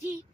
じ、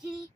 じ、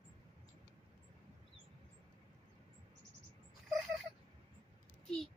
じ、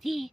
じ、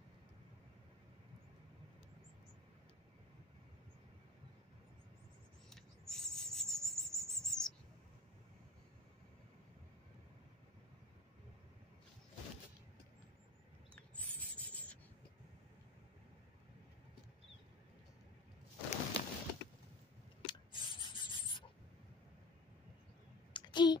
滴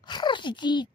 哈士滴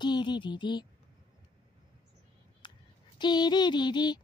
滴滴滴滴滴滴滴滴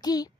滴。